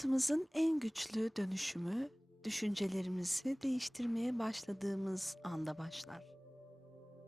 Hayatımızın en güçlü dönüşümü düşüncelerimizi değiştirmeye başladığımız anda başlar.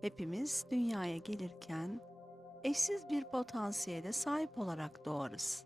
Hepimiz dünyaya gelirken eşsiz bir potansiyele sahip olarak doğarız.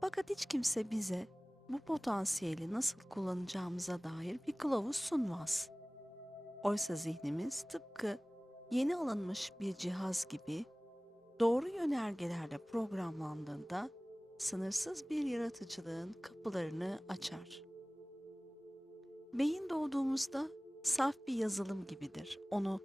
Fakat hiç kimse bize bu potansiyeli nasıl kullanacağımıza dair bir kılavuz sunmaz. Oysa zihnimiz tıpkı yeni alınmış bir cihaz gibi doğru yönergelerle programlandığında sınırsız bir yaratıcılığın kapılarını açar. Beyin doğduğumuzda saf bir yazılım gibidir. Onu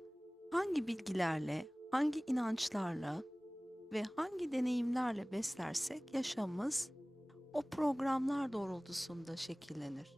hangi bilgilerle, hangi inançlarla ve hangi deneyimlerle beslersek yaşamımız o programlar doğrultusunda şekillenir.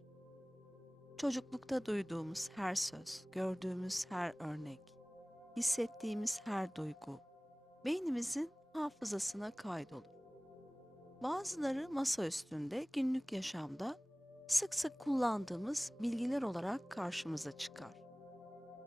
Çocuklukta duyduğumuz her söz, gördüğümüz her örnek, hissettiğimiz her duygu beynimizin hafızasına kaydolur. Bazıları masa üstünde günlük yaşamda sık sık kullandığımız bilgiler olarak karşımıza çıkar.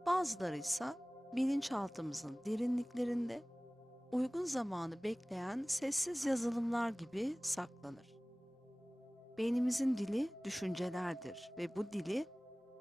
Bazıları ise bilinçaltımızın derinliklerinde uygun zamanı bekleyen sessiz yazılımlar gibi saklanır. Beynimizin dili düşüncelerdir ve bu dili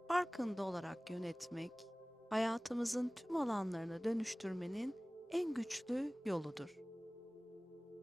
farkında olarak yönetmek, hayatımızın tüm alanlarına dönüştürmenin en güçlü yoludur.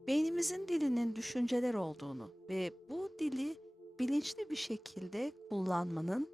Beynimizin dilinin düşünceler olduğunu ve bu dili bilinçli bir şekilde kullanmanın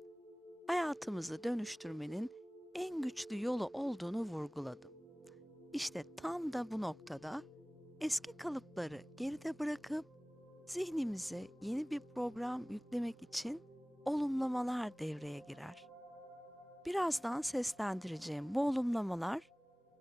hayatımızı dönüştürmenin en güçlü yolu olduğunu vurguladım. İşte tam da bu noktada eski kalıpları geride bırakıp zihnimize yeni bir program yüklemek için olumlamalar devreye girer. Birazdan seslendireceğim bu olumlamalar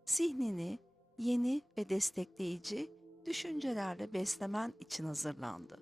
zihnini yeni ve destekleyici düşüncelerle beslemen için hazırlandı.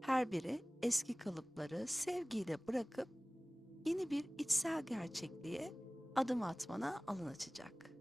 Her biri eski kalıpları sevgiyle bırakıp yeni bir içsel gerçekliğe adım atmana alan açacak.